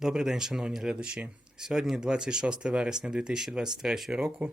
Добрий день, шановні глядачі. Сьогодні 26 вересня 2023 року,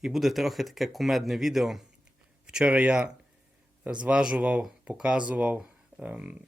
і буде трохи таке кумедне відео. Вчора я зважував, показував ем,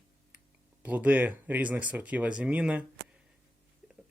плоди різних сортів азіміни,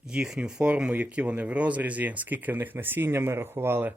їхню форму, які вони в розрізі, скільки в них насіння ми рахували.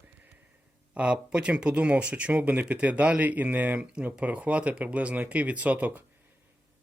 А потім подумав, що чому би не піти далі і не порахувати приблизно який відсоток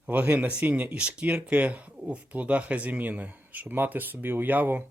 ваги насіння і шкірки в плодах азіміни, щоб мати собі уяву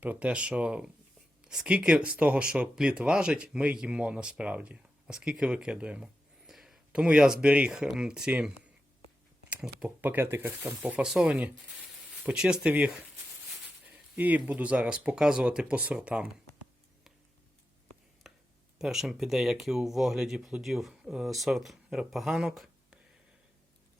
про те, що скільки з того, що плід важить, ми їмо насправді, а скільки викидуємо. Тому я зберіг ці от по пакетиках там пофасовані, почистив їх і буду зараз показувати по сортам. Першим піде, як і у вигляді плодів, е, сорт репаганок.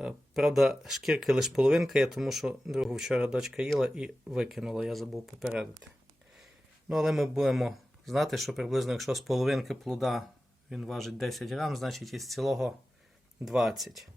Е, Правда, шкірки лише половинка є, тому що другу вчора дочка їла і викинула, я забув попередити. Ну, але ми будемо знати, що приблизно, якщо з половинки плода він важить 10 грам, значить із цілого 20.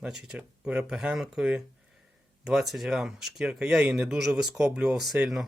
Значить, у репегенкові 20 грам шкірка. Я її не дуже вискоблював сильно,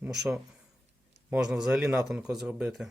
тому що можна взагалі натонко зробити.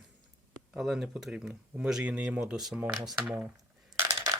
Але не потрібно. Ми ж її не їмо до самого самого.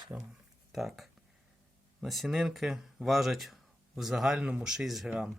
цього. Так. Насінинки важать в загальному 6 грам.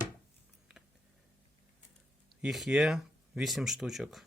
Їх є 8 штучок.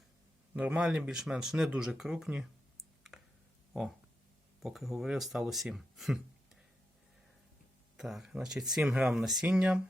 Нормальні, більш-менш, не дуже крупні. О, поки говорив, стало 7. Так, значить 7 грам насіння.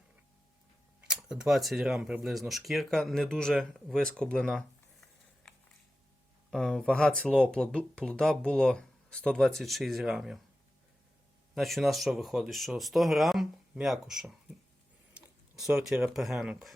20 грам приблизно шкірка, не дуже вискоблена. Е, Вага цілого плода було 126 грамів. Значить, у нас що виходить? Що 100 грам м'якуша у сорті репегенок.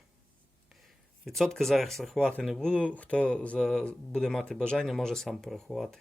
Відсотки зараз рахувати не буду. Хто за, буде мати бажання, може сам порахувати.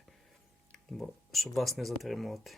Бо, щоб вас не затримувати.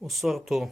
У сорту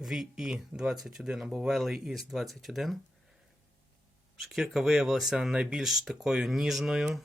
VE21 або Valley East 21 шкірка виявилася найбільш такою ніжною,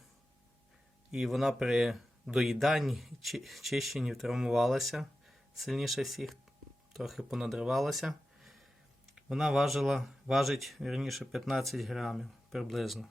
і вона при доїданні, чи- чищенні травмувалася сильніше всіх, трохи понадривалася. Вона важила, важить вірніше 15 грамів приблизно.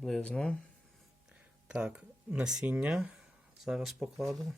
Приблизно. Так, насіння. Зараз покладу.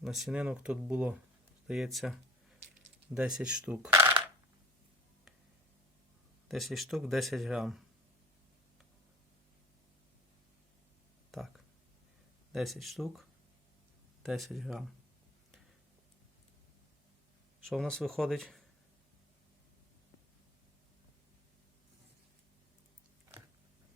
Насінинок тут було, здається, 10 штук. 10 штук, 10 грам. Так. 10 штук. 10 грам. Що в нас виходить?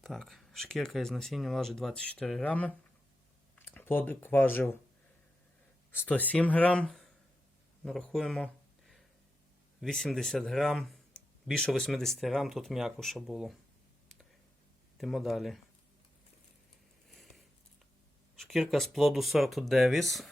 Так, шкірка із насіння важить 24 грами. Плодик важив 107 грам. Нарахуємо 80 грам. Більше 80 грам тут м'якуша було. Йдемо далі. Шкірка з плоду сорту Девіс.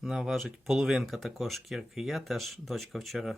Вона важить половинка також шкірки є. Теж дочка вчора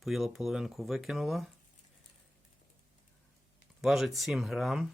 поїла половинку, викинула. Важить 7 грам.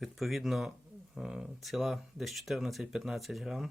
Відповідно, е, ціла десь 14-15 грам.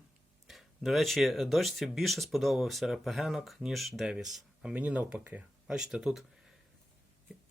До речі, дочці більше сподобався репегенок, ніж Девіс. А мені навпаки. Бачите, тут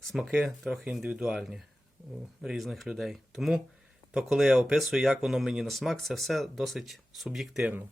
смаки трохи індивідуальні у різних людей. Тому, то коли я описую, як воно мені на смак, це все досить суб'єктивно.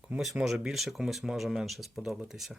Комусь може більше, комусь може менше сподобатися.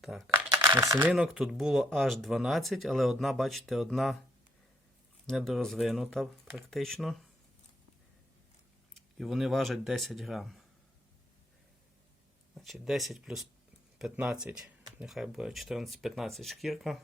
Так, насінинок тут було аж 12, але одна, бачите, одна недорозвинута практично. І вони важать 10 грам. Значить, 10 плюс 15, нехай буде 14-15 шкірка.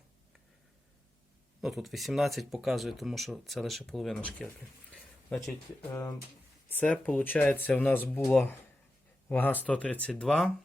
Ну, тут 18 показує, тому що це лише половина шкірки. Значить, е, це, виходить, у нас була вага 132.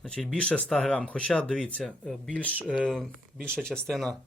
Значить, більше 100 грам. Хоча, дивіться, е, більш, е, більша частина,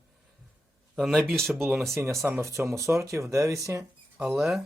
найбільше було насіння саме в цьому сорті, в Девісі, але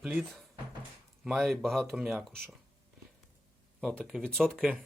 плід має багато м'якуша. Ну, такі відсотки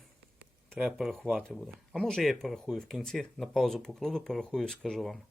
треба порахувати буде. А може я і порахую в кінці, на паузу покладу, порахую і скажу вам.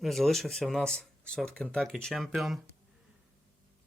Ну залишився в нас сорт Kentucky Champion.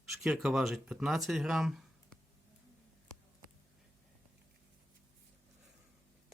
Шкірка важить 15 грам.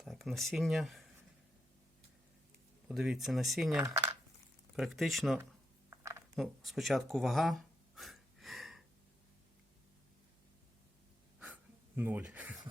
Так, насіння. Подивіться насіння. Практично, ну, спочатку вага. Нуль.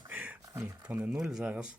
Ні, то не нуль зараз.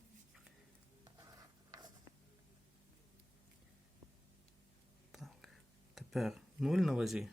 Так, тепер нуль на вазі.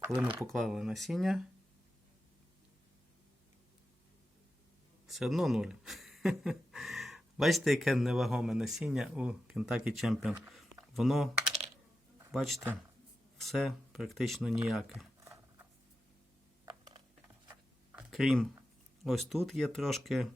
Коли ми поклали насіння. Все одно нуль. Бачите, яке невагоме насіння у Kentucky Champion. Воно, бачите, все практично ніяке. Крім ось тут є трошки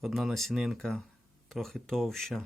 одна насінинка трохи товща.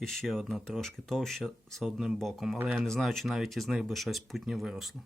І ще одна трошки товща за одним боком. Але я не знаю, чи навіть із них би щось путнє виросло.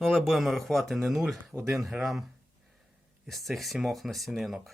Ну, але будемо рахувати не 0, 1 грам із цих сімох насінинок.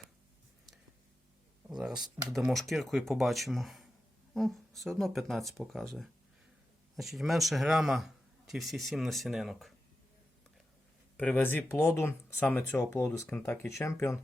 Зараз додамо шкірку і побачимо. Ну, все одно 15 показує. Значить, менше грама ті всі 7 насінинок. При вазі плоду, саме цього плоду з Kentucky Champion,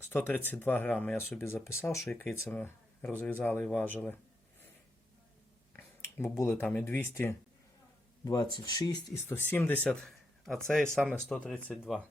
132 грами. Я собі записав, що який це ми розрізали і важили. Бо були там і 226, і 170, а цей саме 132.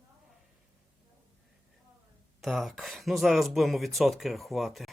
Так, ну зараз будемо відсотки рахувати.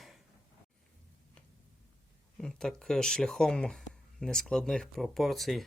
Так, е, шляхом нескладних пропорцій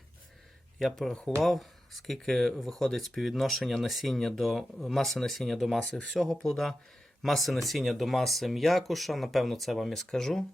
я порахував, скільки виходить співвідношення насіння до маси насіння до маси всього плода, маси насіння до маси м'якуша, напевно, це вам і скажу.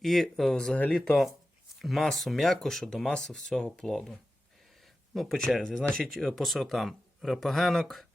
І е, взагалі-то масу м'якуша до маси всього плоду. Ну, по черзі. Значить, е, по сортам. Репагенок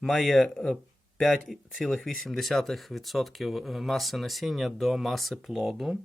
має е, 5,8% маси насіння до маси плоду.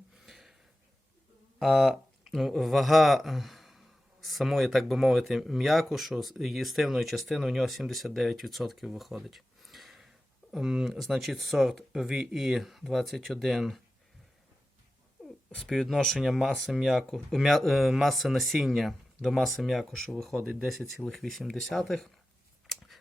А ну, вага е, самої, так би мовити, м'якушу, їстивної частини у нього 79% виходить. Значить, сорт VE21 співвідношення маси, м'яку, м'я, е, маси насіння до маси м'якушу виходить 10,8.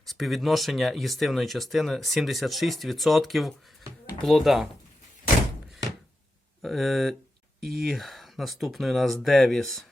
Співвідношення їстивної частини 76% плода. Е, і наступний у нас Девіс.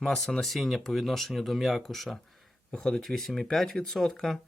Маса насіння по відношенню до м'якуша виходить 8,5%.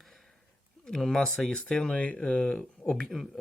Маса їстивної, е,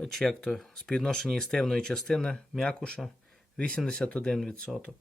чи як то, співвідношення їстивної частини м'якуша 81%.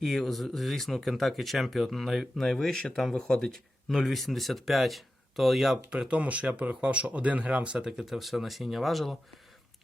І, звісно, Champion най, найвище, там виходить 0,85. То я при тому, що я порахував, що 1 грам все-таки це все насіння важило,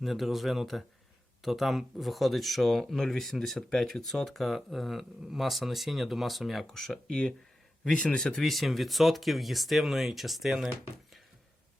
недорозвинуте, то там виходить, що 0,85% е, маса насіння до маси м'якуша. І 88% їстивної частини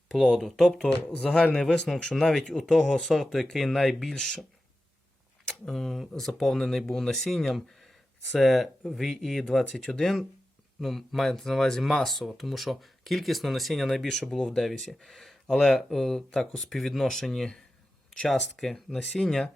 плоду. Тобто загальний висновок, що навіть у того сорту, який найбільш е, заповнений був насінням, це VE21, ну, мається на увазі масово, тому що кількісно насіння найбільше було в Девісі. Але е, так, у співвідношенні частки насіння,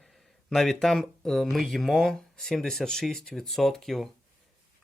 навіть там е, ми їмо 76%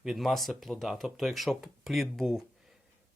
від маси плода. Тобто, якщо плід був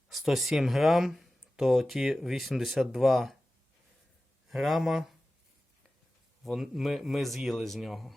107 грам, то ті 82 грама ми, ми з'їли з нього.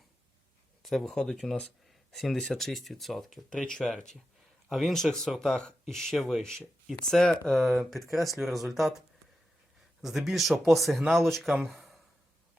Це виходить у нас 76%, три чверті. А в інших сортах іще вище. І це е, результат здебільшого по сигналочкам,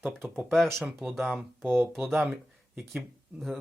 тобто по першим плодам, по плодам, які е,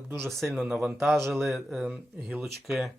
дуже сильно навантажили е, гілочки,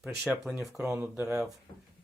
прищеплені в крону дерев,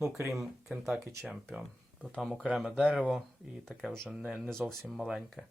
ну крім Kentucky Champion. Бо там окреме дерево і таке вже не, не зовсім маленьке.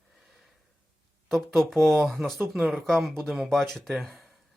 Тобто, по наступним рокам будемо бачити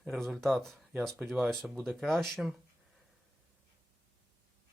результат, я сподіваюся, буде кращим.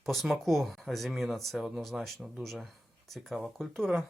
По смаку азіміна це однозначно дуже цікава культура.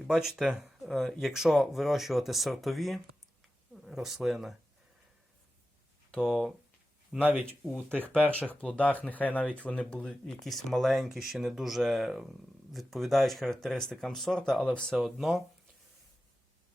І бачите, е, якщо вирощувати сортові рослини, то навіть у тих перших плодах, нехай навіть вони були якісь маленькі, ще не дуже відповідають характеристикам сорта, але все одно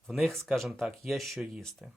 в них, скажімо так, є що їсти.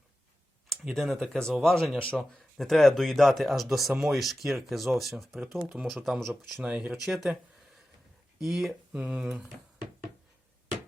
Єдине таке зауваження, що не треба доїдати аж до самої шкірки зовсім впритул, тому що там вже починає гірчити. І,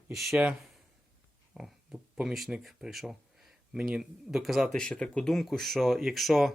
і ще о, помічник прийшов мені доказати ще таку думку, що якщо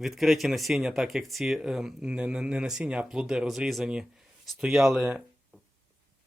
відкриті насіння, так як ці е, не, не, насіння, а плоди розрізані, стояли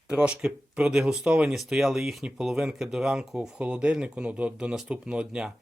трошки продегустовані, стояли їхні половинки до ранку в холодильнику, ну, до, до наступного дня.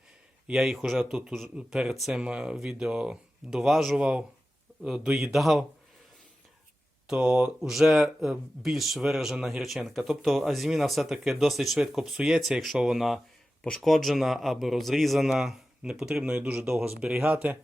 Я їх уже тут перед цим е, відео доважував, е, доїдав, то вже е, більш виражена гірчинка. Тобто азіміна все-таки досить швидко псується, якщо вона пошкоджена або розрізана. Не потрібно її дуже довго зберігати.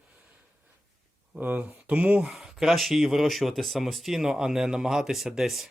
Е, Тому краще її вирощувати самостійно, а не намагатися десь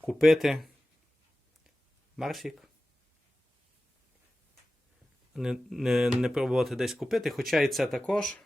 купити. Марсік. Не, не, не пробувати десь купити, хоча і це також.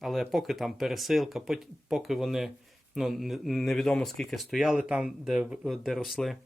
Але поки там пересилка, поки вони ну, невідомо скільки стояли там, де, де росли.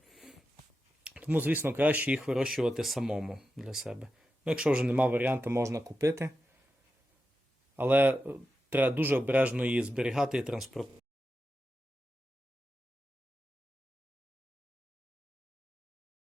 Тому, звісно, краще їх вирощувати самому для себе. Ну, якщо вже нема варіанту, можна купити. Але е, треба дуже обережно її зберігати і транспортувати.